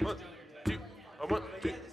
One, two, one, two.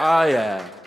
Oh yeah.